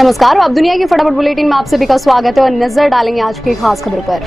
नमस्कार आप दुनिया की फटाफट बुलेटिन में आप सभी का स्वागत है और नज़र डालेंगे आज की खास खबर पर।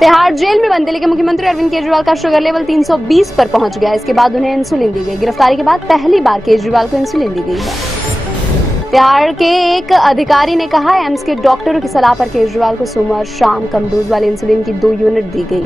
तिहाड़ जेल में बंद दिल्ली के मुख्यमंत्री अरविंद केजरीवाल का शुगर लेवल 320 पर पहुँच गया। इसके बाद उन्हें इंसुलिन दी गई। गिरफ्तारी के बाद पहली बार केजरीवाल को इंसुलिन दी गई है। तिहाड़ के एक अधिकारी ने कहा, एम्स के डॉक्टरों की सलाह पर केजरीवाल को सोमवार शाम कमडोज वाले इंसुलिन की दो यूनिट दी गई।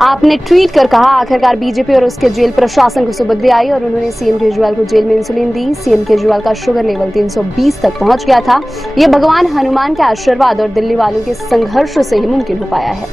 आपने ट्वीट कर कहा, आखिरकार बीजेपी और उसके जेल प्रशासन को सुबुद्धि आई और उन्होंने सीएम केजरीवाल को जेल में इंसुलिन दी। सीएम केजरीवाल का शुगर लेवल 320 तक पहुँच गया था। ये भगवान हनुमान के आशीर्वाद और दिल्ली वालों के संघर्ष से ही मुमकिन हो पाया है।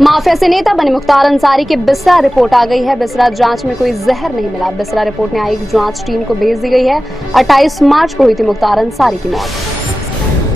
माफिया से नेता बने मुख्तार अंसारी की बिस्रा रिपोर्ट आ गई है। बिस्रा जाँच में कोई जहर नहीं मिला। बिस्रा रिपोर्ट ने आई जाँच टीम को भेज दी गई है। 28 मार्च को हुई थी मुख्तार अंसारी की मौत।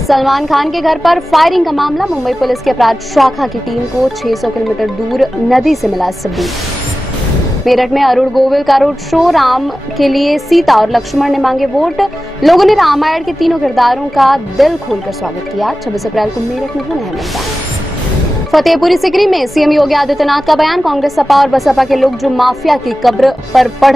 सलमान खान के घर पर फायरिंग का मामला। मुंबई पुलिस के अपराध शाखा की टीम को 600 किलोमीटर दूर नदी से मिला सबूत। मेरठ में अरुण गोविल का रोड शो, राम के लिए सीता और लक्ष्मण ने मांगे वोट। लोगों ने रामायण के तीनों किरदारों का दिल खोलकर स्वागत किया। छब्बीस अप्रैल को मेरठ में होना है मतदान। फतेहपुरी सिकरी में सीएम योगी आदित्यनाथ का बयान। कांग्रेस सपा और बसपा के लोग जो माफिया की कब्र पर पढ़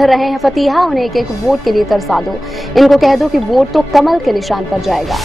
रहे हैं फतीहा, उन्हें एक एक वोट के लिए तरसा दो। इनको कह दो कि वोट तो कमल के निशान पर जाएगा।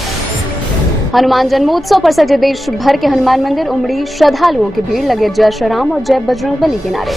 हनुमान जन्मोत्सव पर सजे देश भर के हनुमान मंदिर, उमड़ी श्रद्धालुओं की भीड़ लगे जय श्री राम और जय बजरंग बली के नारे।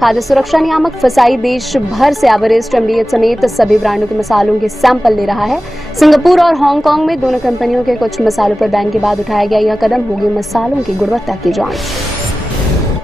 खाद्य सुरक्षा नियामक फसाई देश भर से एवरेस्ट एमडीएच समेत सभी ब्रांडों के मसालों के सैंपल ले रहा है। सिंगापुर और हांगकांग में दोनों कंपनियों के कुछ मसालों पर बैन के बाद उठाया गया यह कदम, होगी मसालों की गुणवत्ता की जाँच।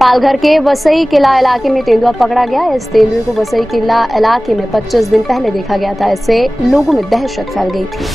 पालघर के वसई किला इलाके में तेंदुआ पकड़ा गया। इस तेंदुए को वसई किला इलाके में 25 दिन पहले देखा गया था। इससे लोगों में दहशत फैल गई थी।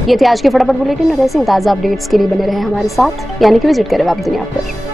ये थे आज के फटाफट बुलेटिन और ऐसे ताज़ा अपडेट्स के लिए बने रहे हमारे साथ, यानी कि विज़िट करें आप दुनिया पर।